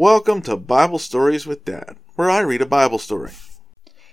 Welcome to Bible Stories with Dad, where I read a Bible story.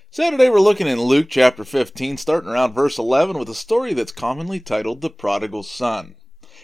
So today we're looking in Luke chapter 15, starting around verse 11, with a story that's commonly titled The Prodigal Son.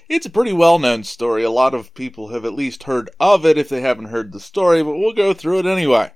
It's a pretty well known story. A lot of people have at least heard of it if they haven't heard the story, but we'll go through it anyway.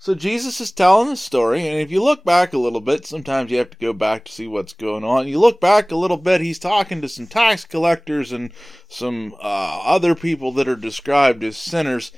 So Jesus is telling the story, and if you look back a little bit, sometimes you have to go back to see what's going on. You look back a little bit, he's talking to some tax collectors and some uh, other people that are described as sinners.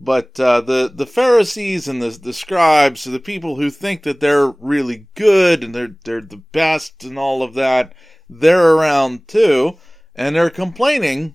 But uh, the the Pharisees and the the scribes, the people who think that they're really good and they're they're the best and all of that, they're around too, and they're complaining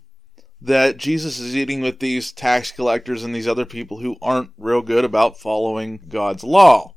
that Jesus is eating with these tax collectors and these other people who aren't real good about following God's law.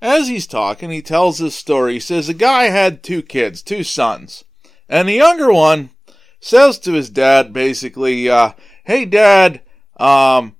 As he's talking, he tells this story. He says a guy had two kids, two sons, and the younger one says to his dad basically, uh, "Hey, Dad, um,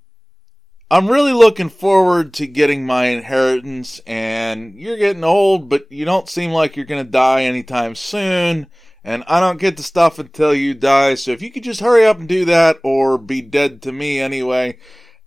I'm really looking forward to getting my inheritance, and you're getting old, but you don't seem like you're going to die anytime soon." And I don't get the stuff until you die. So if you could just hurry up and do that, or be dead to me anyway,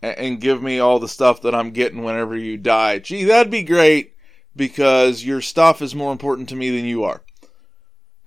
and give me all the stuff that I'm getting whenever you die, gee, that'd be great because your stuff is more important to me than you are.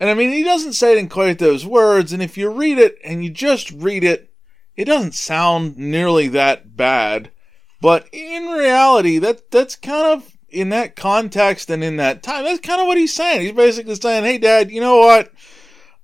And I mean, he doesn't say it in quite those words, and if you read it and you just read it, it doesn't sound nearly that bad. But in reality, that that's kind of in that context and in that time, that's kind of what he's saying. He's basically saying, "Hey, Dad, you know what?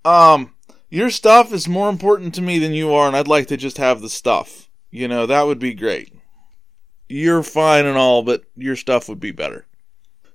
Um, your stuff is more important to me than you are, and I'd like to just have the stuff. You know, that would be great. You're fine and all, but your stuff would be better."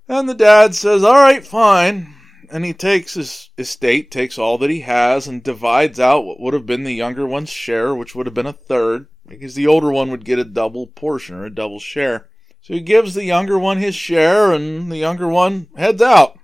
And the dad says, "All right, fine." And he takes his estate, takes all that he has, and divides out what would have been the younger one's share, which would have been a third, because the older one would get a double portion or a double share. So he gives the younger one his share, and the younger one heads out,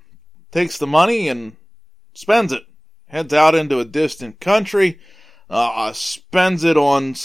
takes the money and spends it, heads out into a distant country, uh, spends it on,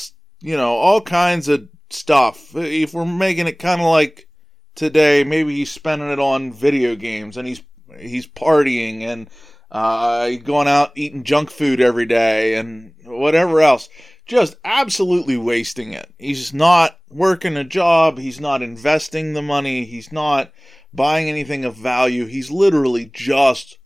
you know, all kinds of stuff. If we're making it kind of like today, maybe he's spending it on video games and he's he's partying and uh, going out eating junk food every day and whatever else just absolutely wasting it. He's not working a job, he's not investing the money, he's not buying anything of value. He's literally just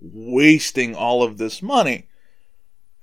wasting all of this money.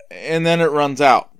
And then it runs out.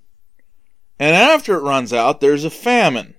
And after it runs out, there's a famine.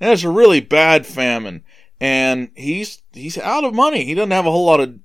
And it's a really bad famine. And he's he's out of money. He doesn't have a whole lot of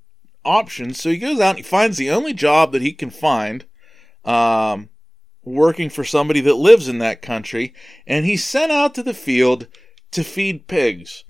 options. So he goes out and he finds the only job that he can find. Um, working for somebody that lives in that country, and he's sent out to the field to feed pigs.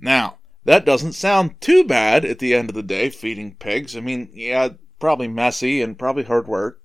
Now, that doesn't sound too bad at the end of the day, feeding pigs. I mean, yeah, probably messy and probably hard work.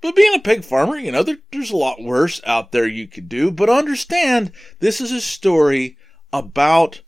But being a pig farmer, you know, there, there's a lot worse out there you could do. But understand, this is a story about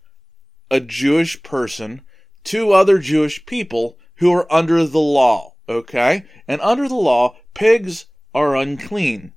a Jewish person, two other Jewish people who are under the law, okay? And under the law, pigs are unclean.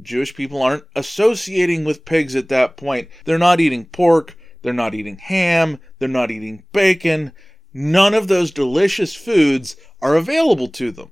Jewish people aren't associating with pigs at that point. They're not eating pork, they're not eating ham, they're not eating bacon. None of those delicious foods are available to them.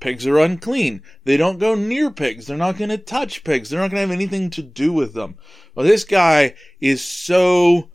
Pigs are unclean. They don't go near pigs. They're not going to touch pigs. They're not going to have anything to do with them. Well, this guy is so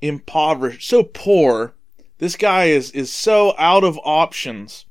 impoverished, so poor. This guy is, is so out of options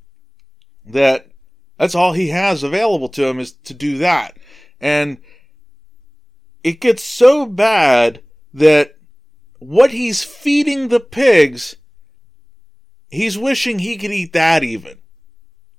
that that's all he has available to him is to do that. And it gets so bad that what he's feeding the pigs, he's wishing he could eat that even.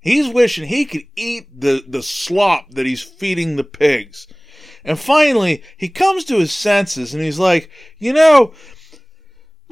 He's wishing he could eat the, the slop that he's feeding the pigs. And finally, he comes to his senses and he's like, you know,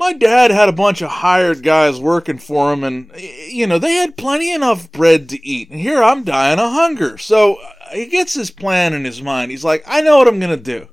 my dad had a bunch of hired guys working for him, and, you know, they had plenty enough bread to eat. And here I'm dying of hunger. So uh, he gets this plan in his mind. He's like, I know what I'm to do.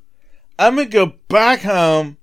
I'm to go back home.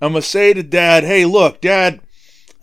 I'm to say to dad, hey, look, dad,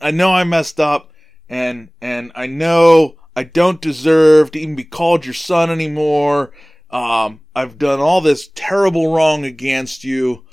I know I messed up, and, and I know I don't deserve to even be called your son anymore. Um, I've done all this terrible wrong against you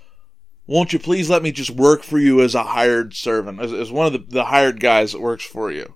won't you please let me just work for you as a hired servant, as, as one of the, the hired guys that works for you?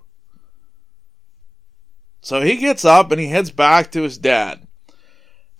So he gets up and he heads back to his dad.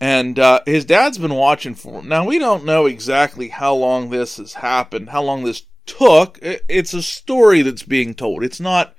And uh, his dad's been watching for him. Now, we don't know exactly how long this has happened, how long this took. It's a story that's being told. It's not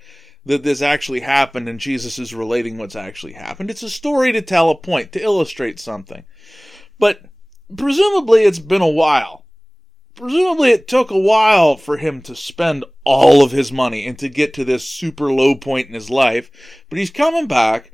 that this actually happened and Jesus is relating what's actually happened. It's a story to tell a point, to illustrate something. But presumably it's been a while. Presumably it took a while for him to spend all of his money and to get to this super low point in his life. But he's coming back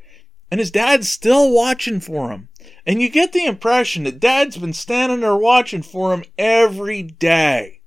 and his dad's still watching for him. And you get the impression that dad's been standing there watching for him every day,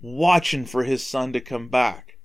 watching for his son to come back.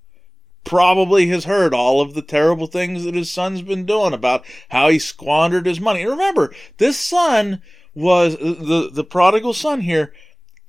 Probably has heard all of the terrible things that his son's been doing about how he squandered his money. And remember, this son was the, the prodigal son here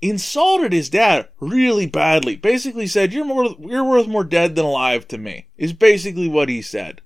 insulted his dad really badly. Basically said, You're more you're worth more dead than alive to me, is basically what he said.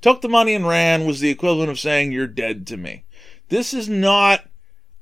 Took the money and ran was the equivalent of saying you're dead to me. This is not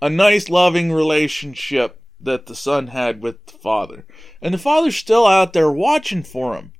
a nice, loving relationship that the son had with the father. And the father's still out there watching for him.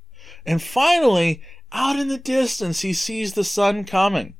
And finally, out in the distance, he sees the son coming.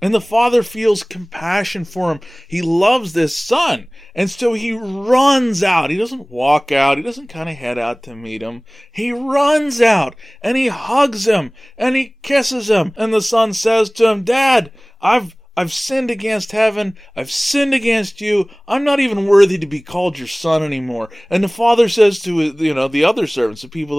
And the father feels compassion for him. He loves this son. And so he runs out. He doesn't walk out. He doesn't kind of head out to meet him. He runs out and he hugs him and he kisses him. And the son says to him, Dad, I've, I've sinned against heaven. I've sinned against you. I'm not even worthy to be called your son anymore. And the father says to, you know, the other servants, the people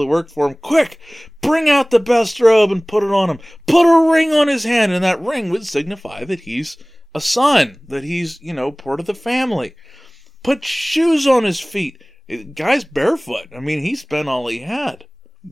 that work for him, quick, bring out the best robe and put it on him. Put a ring on his hand. And that ring would signify that he's a son, that he's, you know, part of the family. Put shoes on his feet. The guy's barefoot. I mean, he spent all he had.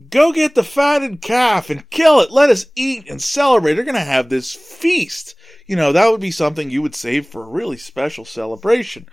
Go get the fatted calf and kill it. Let us eat and celebrate. They're going to have this feast you know, that would be something you would save for a really special celebration.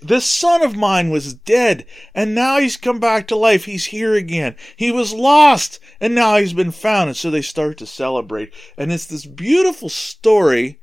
This son of mine was dead, and now he's come back to life. He's here again. He was lost, and now he's been found. And so they start to celebrate. And it's this beautiful story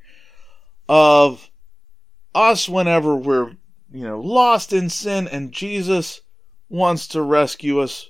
of us whenever we're, you know, lost in sin, and Jesus wants to rescue us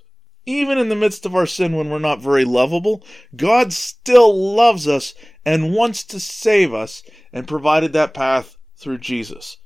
even in the midst of our sin when we're not very lovable, God still loves us and wants to save us and provided that path through Jesus.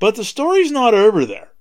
But the story's not over there.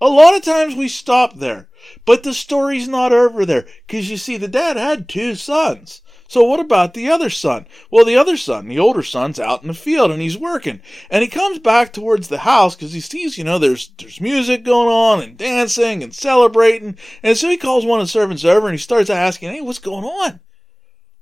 A lot of times we stop there, but the story's not over there because you see, the dad had two sons. So what about the other son? Well, the other son, the older son's out in the field and he's working. And he comes back towards the house because he sees, you know, there's there's music going on and dancing and celebrating. And so he calls one of the servants over and he starts asking, "Hey, what's going on?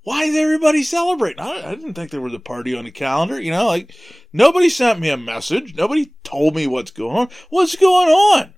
Why is everybody celebrating? I, I didn't think there was a party on the calendar. You know, like nobody sent me a message. Nobody told me what's going on. What's going on?"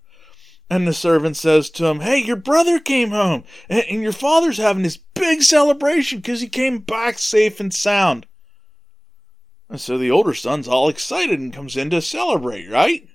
And the servant says to him, Hey, your brother came home, and, and your father's having this big celebration because he came back safe and sound. And so the older son's all excited and comes in to celebrate, right?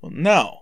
Well, no.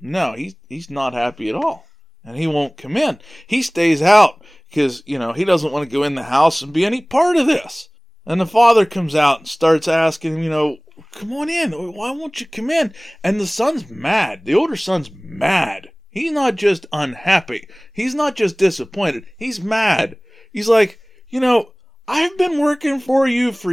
No, he's, he's not happy at all. And he won't come in. He stays out because, you know, he doesn't want to go in the house and be any part of this. And the father comes out and starts asking him, you know, come on in. Why won't you come in? And the son's mad. The older son's mad. He's not just unhappy. He's not just disappointed. He's mad. He's like, you know, I've been working for you for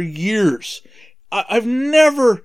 years. I- have never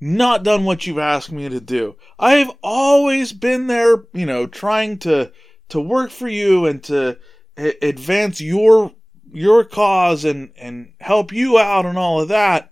not done what you've asked me to do. I've always been there, you know, trying to to work for you and to a- advance your your cause and and help you out and all of that.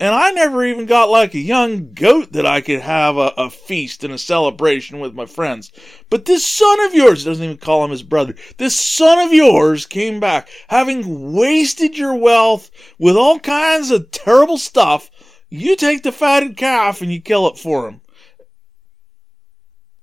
And I never even got like a young goat that I could have a, a, feast and a celebration with my friends. But this son of yours, doesn't even call him his brother, this son of yours came back, having wasted your wealth with all kinds of terrible stuff. You take the fatted calf and you kill it for him.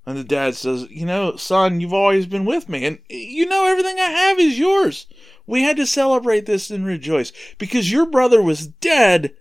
And the dad says, You know, son, you've always been with me, and you know everything I have is yours. We had to celebrate this and rejoice because your brother was dead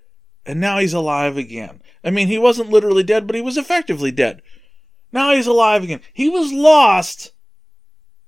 and now he's alive again. I mean, he wasn't literally dead, but he was effectively dead. Now he's alive again. He was lost,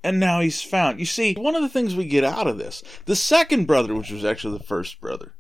and now he's found. You see, one of the things we get out of this, the second brother, which was actually the first brother,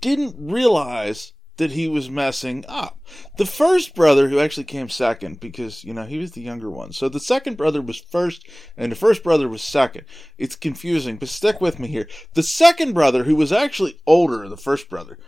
didn't realize that he was messing up. The first brother, who actually came second, because, you know, he was the younger one. So the second brother was first, and the first brother was second. It's confusing, but stick with me here. The second brother, who was actually older the first brother,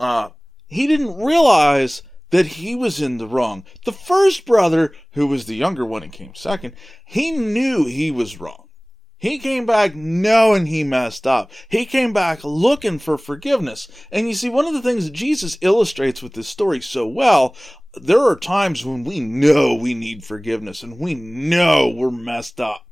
uh, he didn't realize that he was in the wrong. The first brother, who was the younger one and came second, he knew he was wrong. He came back knowing he messed up. He came back looking for forgiveness. And you see, one of the things that Jesus illustrates with this story so well, there are times when we know we need forgiveness and we know we're messed up.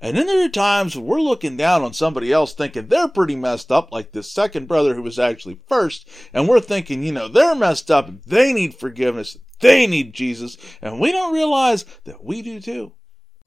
And then there are times when we're looking down on somebody else thinking they're pretty messed up, like this second brother who was actually first, and we're thinking, you know, they're messed up, they need forgiveness, they need Jesus, and we don't realize that we do too.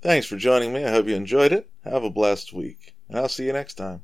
Thanks for joining me. I hope you enjoyed it. Have a blessed week, and I'll see you next time.